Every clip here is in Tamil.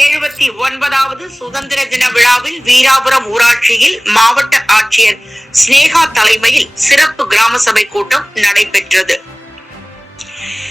எழுபத்தி ஒன்பதாவது சுதந்திர தின விழாவில் வீராபுரம் ஊராட்சியில் மாவட்ட ஆட்சியர் ஸ்னேகா தலைமையில் சிறப்பு கிராம சபை கூட்டம் நடைபெற்றது.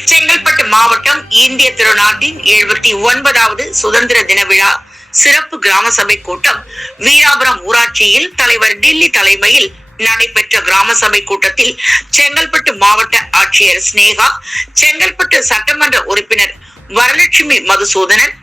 செங்கல்பட்டு மாவட்டம் இந்திய திருநாட்டின் எழுபத்தி ஒன்பதாவது சுதந்திர தின விழா சிறப்பு கிராம சபை கூட்டம் வீராபுரம் ஊராட்சியில் தலைவர் டில்லி தலைமையில் நடைபெற்ற கிராம சபை கூட்டத்தில் செங்கல்பட்டு மாவட்ட ஆட்சியர் ஸ்னேகா செங்கல்பட்டு சட்டமன்ற உறுப்பினர் வரலட்சுமி மதுசூதனன்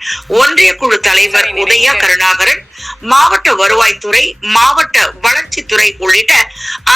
ஒன்றிய குழு தலைவர் உதயா கருணாகரன் மாவட்ட வருவாய்த்துறை மாவட்ட வளர்ச்சித்துறை உள்ளிட்ட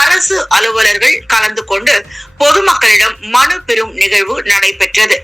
அரசு அலுவலர்கள் கலந்து கொண்டு பொதுமக்களிடம் மனு பெறும் நிகழ்வு நடைபெற்றது.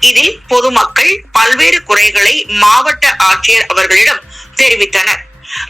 இதில் பொதுமக்கள் பல்வேறு குறைகளை மாவட்ட ஆட்சியர் அவர்களிடம் தெரிவித்தனர்.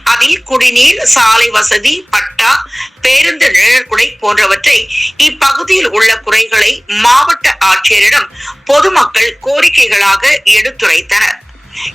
அதில் குடிநீர் சாலை வசதி பட்டா பேருந்து நிழற்குடை போன்றவற்றை இப்பகுதியில் உள்ள குறைகளை மாவட்ட ஆட்சியரிடம் பொதுமக்கள் கோரிக்கைகளாக எடுத்துரைத்தனர்.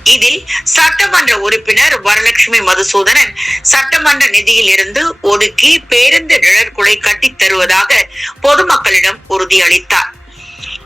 இதில் சட்டமன்ற உறுப்பினர் வரலட்சுமி மதுசூதனன் சட்டமன்ற நிதியில் இருந்து ஒதுக்கி பேருந்து நிழற்குலை கட்டித் தருவதாக பொதுமக்களிடம் உறுதியளித்தார்.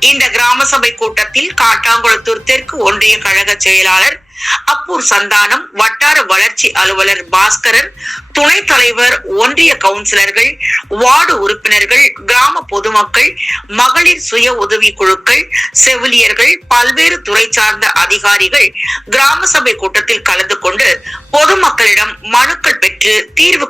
இந்த கிராம சபை கூட்டத்தில் காட்டாங்குளத்தூர் தெற்கு ஒன்றிய கழக செயலாளர் அப்பூர் சந்தானம் வட்டார வளர்ச்சி அலுவலர் பாஸ்கரன் துணைத் தலைவர் ஒன்றிய கவுன்சிலர்கள் வார்டு உறுப்பினர்கள் கிராம பொதுமக்கள் மகளிர் சுய உதவி குழுக்கள் செவிலியர்கள் பல்வேறு துறை சார்ந்த அதிகாரிகள் கிராம சபை கூட்டத்தில் கலந்து கொண்டு பொதுமக்களிடம் மனுக்கள் பெற்று தீர்வு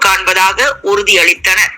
காண்பதாக உறுதியளித்தனர்.